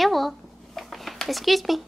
Hello. Excuse me.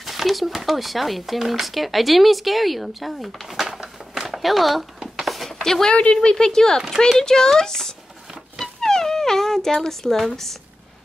Excuse me. Oh, sorry. I didn't mean to scare. I didn't mean to scare you. I'm sorry. Hello. Did where did we pick you up? Trader Joe's. Ah, Dallas loves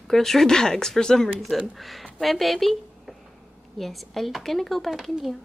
grocery bags for some reason. Right, baby? Yes. I'm gonna go back in here.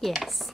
Yes.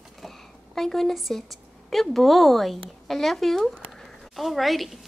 I'm gonna sit. Good boy. I love you. Alrighty.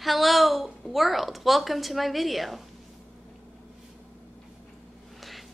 Hello world, welcome to my video.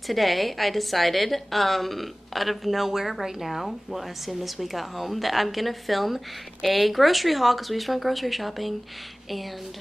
Today I decided, um, out of nowhere right now, well as soon as we got home, that I'm gonna film a grocery haul because we just went grocery shopping and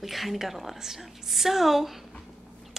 we kind of got a lot of stuff. So,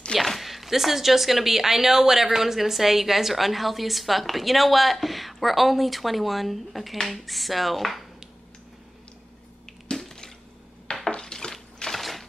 yeah, this is just gonna be, I know what everyone is gonna say, you guys are unhealthy as fuck, but you know what? We're only 21, okay? So,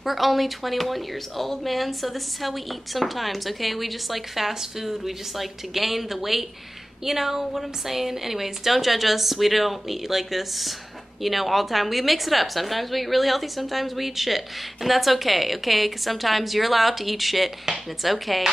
We're only 21 years old, man, so this is how we eat sometimes, okay? We just like fast food. We just like to gain the weight. You know what I'm saying? Anyways, don't judge us. We don't eat like this, you know, all the time. We mix it up. Sometimes we eat really healthy, sometimes we eat shit. And that's okay, okay? Because sometimes you're allowed to eat shit, and it's okay.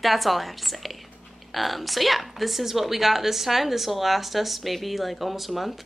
That's all I have to say. Um, so yeah, this is what we got this time. This will last us maybe like almost a month.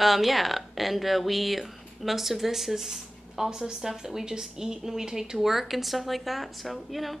Um, yeah, and uh, we, most of this is also stuff that we just eat and we take to work and stuff like that. So, you know.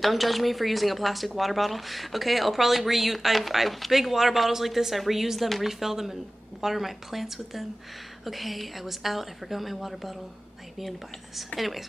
Don't judge me for using a plastic water bottle. Okay, I'll probably reuse, I, I big water bottles like this, I reuse them, refill them, and water my plants with them. Okay, I was out, I forgot my water bottle. I need to buy this. Anyways,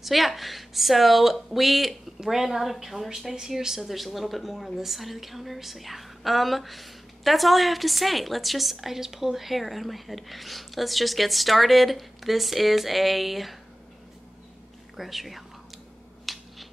so yeah, so we ran out of counter space here, so there's a little bit more on this side of the counter, so yeah. Um, that's all I have to say. Let's just, I just pulled hair out of my head. Let's just get started. This is a grocery haul.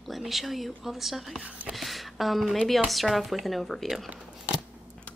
Let me show you all the stuff I got. Um, maybe I'll start off with an overview.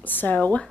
So,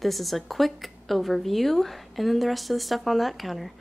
this is a quick overview, and then the rest of the stuff on that counter.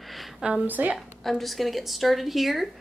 Um, so yeah, I'm just gonna get started here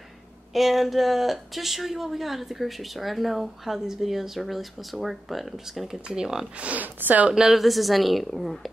and uh, just show you what we got at the grocery store. I don't know how these videos are really supposed to work, but I'm just going to continue on. So none of this is any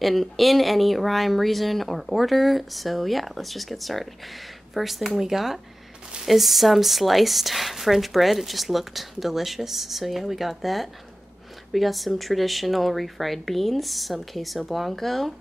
in, in any rhyme, reason, or order, so yeah, let's just get started. First thing we got is some sliced French bread. It just looked delicious, so yeah, we got that. We got some traditional refried beans, some queso blanco,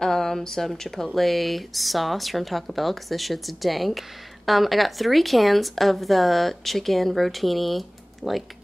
um, some chipotle sauce from Taco Bell, because this shit's dank. Um, I got three cans of the chicken rotini, like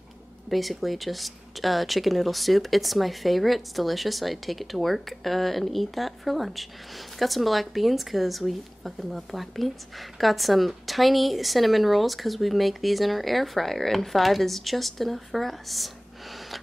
basically just uh, chicken noodle soup. It's my favorite. It's delicious. I take it to work uh, and eat that for lunch. Got some black beans because we fucking love black beans. Got some tiny cinnamon rolls because we make these in our air fryer, and five is just enough for us.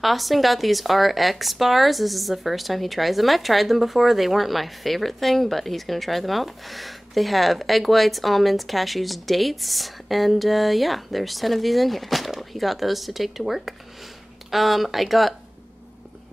Austin got these RX bars. This is the first time he tries them. I've tried them before. They weren't my favorite thing, but he's going to try them out. They have egg whites, almonds, cashews, dates, and uh, yeah, there's 10 of these in here. So he got those to take to work. Um, I got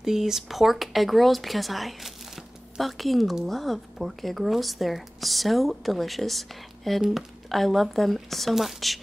these pork egg rolls because I fucking love pork egg rolls. They're so delicious and I love them so much.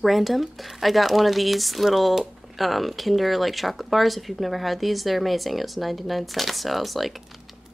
Random, I got one of these little um, Kinder like chocolate bars. If you've never had these, they're amazing. It was 99 cents, so I was like,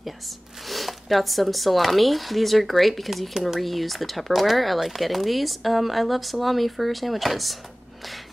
yes. Got some salami. These are great because you can reuse the Tupperware. I like getting these. Um, I love salami for sandwiches.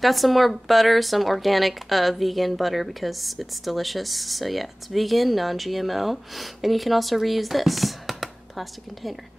Got some more butter, some organic uh, vegan butter because it's delicious. So yeah, it's vegan, non-GMO. And you can also reuse this plastic container.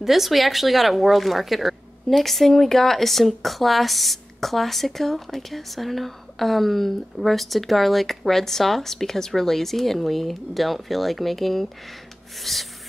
This we actually got at World Market. Or Next thing we got is some class Classico, I guess. I don't know. Um, roasted garlic red sauce because we're lazy and we don't feel like making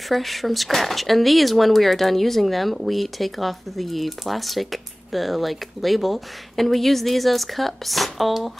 fresh from scratch. And these, when we are done using them, we take off the plastic, the like label, and we use these as cups all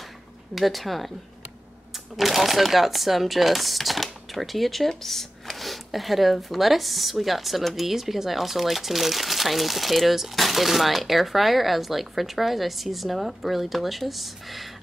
the time. We also got some just tortilla chips. A head of lettuce. We got some of these because I also like to make tiny potatoes in my air fryer as like french fries. I season them up, really delicious.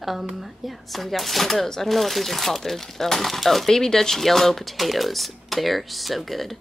Um, yeah, so we got some of those. I don't know what these are called. There's, um, oh, Baby Dutch yellow potatoes. They're so good.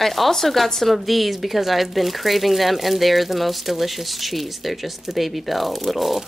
I also got some of these because I've been craving them and they're the most delicious cheese. They're just the Babybel little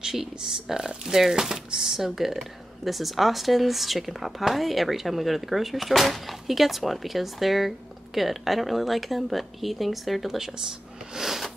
cheese. Uh, they're so good. This is Austin's chicken pot pie. Every time we go to the grocery store, he gets one because they're good. I don't really like them, but he thinks they're delicious.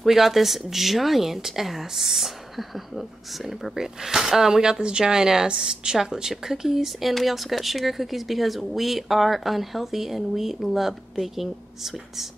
We got this giant ass looks inappropriate. Um, we got this giant ass chocolate chip cookies, and we also got sugar cookies because we are unhealthy and we love baking sweets.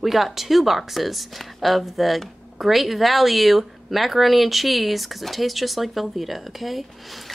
We got two boxes of the great value macaroni and cheese because it tastes just like Velveeta, okay?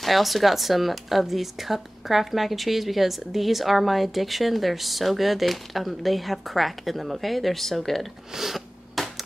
I also got some of these cup Kraft mac and cheese because these are my addiction. They're so good. They um, they have crack in them, okay? They're so good.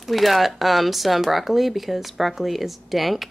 We got um, some broccoli because broccoli is dank.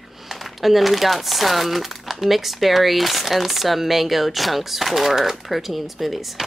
And then we got some mixed berries and some mango chunks for protein smoothies.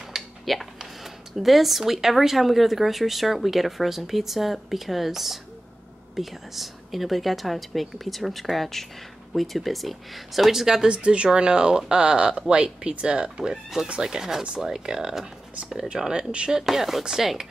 Yeah. This, we every time we go to the grocery store, we get a frozen pizza because, because. Ain't nobody got time to make pizza from scratch. We too busy. So we just got this DiGiorno uh, white pizza with, looks like it has like, uh, spinach on it and shit. Yeah, it looks stank.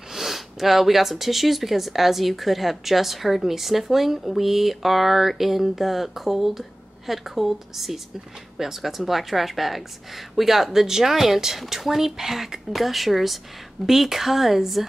Uh, we got some tissues because as you could have just heard me sniffling, we are in the cold, head cold season. We also got some black trash bags. We got the giant 20 pack gushers because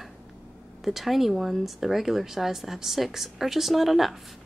the tiny ones, the regular size that have six, are just not enough.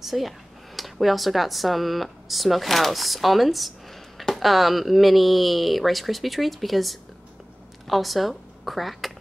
So yeah. We also got some Smokehouse almonds, um, mini Rice Krispie treats because also, crack,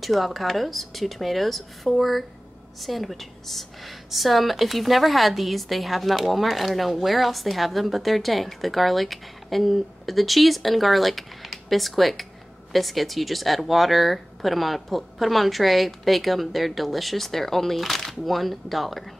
two avocados, two tomatoes, four sandwiches. Some, if you've never had these, they have them at Walmart. I don't know where else they have them, but they're dank. The garlic and the cheese and garlic Bisquick biscuits. You just add water, put them on a put them on a tray, bake them. They're delicious. They're only one dollar.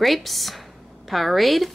Grapes, Powerade,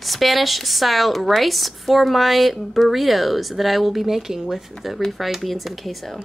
Spanish style rice for my burritos that I will be making with the refried beans and queso.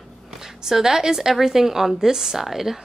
So that is everything on this side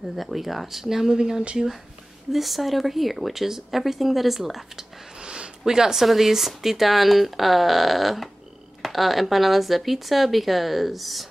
that we got. Now moving on to this side over here, which is everything that is left. We got some of these Titan uh, uh, empanadas de pizza because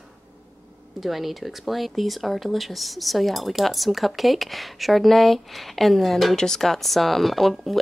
do I need to explain? These are delicious. So yeah, we got some cupcake, Chardonnay, and then we just got some,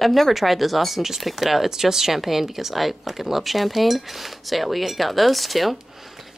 I've never tried this, Austin just picked it out. It's just champagne because I fucking love champagne. So yeah, we got those two.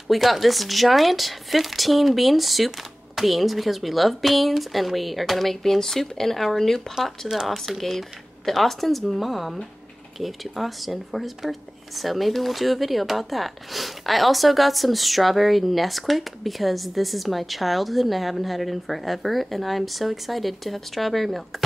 We got this giant 15 bean soup beans because we love beans and we are gonna make bean soup in our new pot that Austin gave, that Austin's mom gave to Austin for his birthday so maybe we'll do a video about that. I also got some strawberry Nesquik because this is my childhood and I haven't had it in forever and I'm so excited to have strawberry milk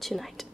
tonight.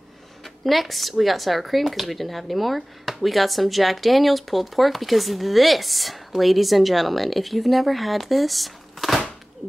Next, we got sour cream because we didn't have any more. We got some Jack Daniels pulled pork because this, ladies and gentlemen, if you've never had this,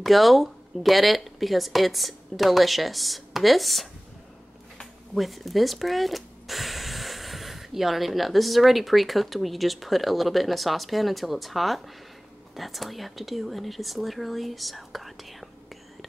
go get it because it's delicious. This, with this bread, Y'all don't even know. This is already pre-cooked you just put a little bit in a saucepan until it's hot. That's all you have to do and it is literally so goddamn good.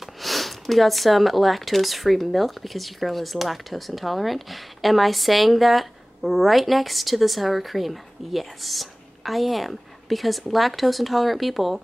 We got some lactose-free milk because your girl is lactose intolerant. Am I saying that right next to the sour cream? Yes, I am. Because lactose intolerant people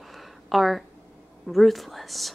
are ruthless.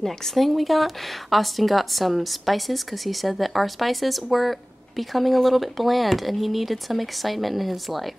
Next thing we got, Austin got some spices because he said that our spices were becoming a little bit bland and he needed some excitement in his life.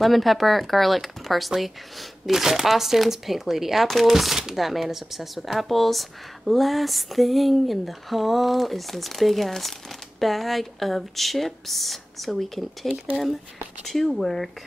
Lemon pepper, garlic, parsley. These are Austin's Pink Lady apples. That man is obsessed with apples. Last thing in the haul is this big ass bag of chips so we can take them to work.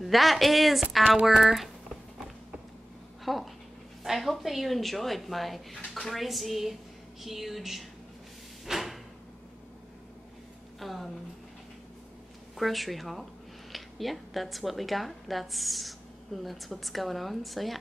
That is our haul. I hope that you enjoyed my crazy, huge um, grocery haul. Yeah, that's what we got. That's that's what's going on. So yeah,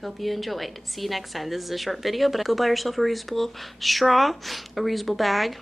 hope you enjoyed. See you next time. This is a short video, but go buy yourself a reusable straw, a reusable bag.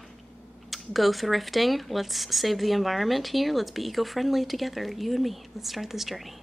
Go thrifting. Let's save the environment here. Let's be eco-friendly together, you and me. Let's start this journey.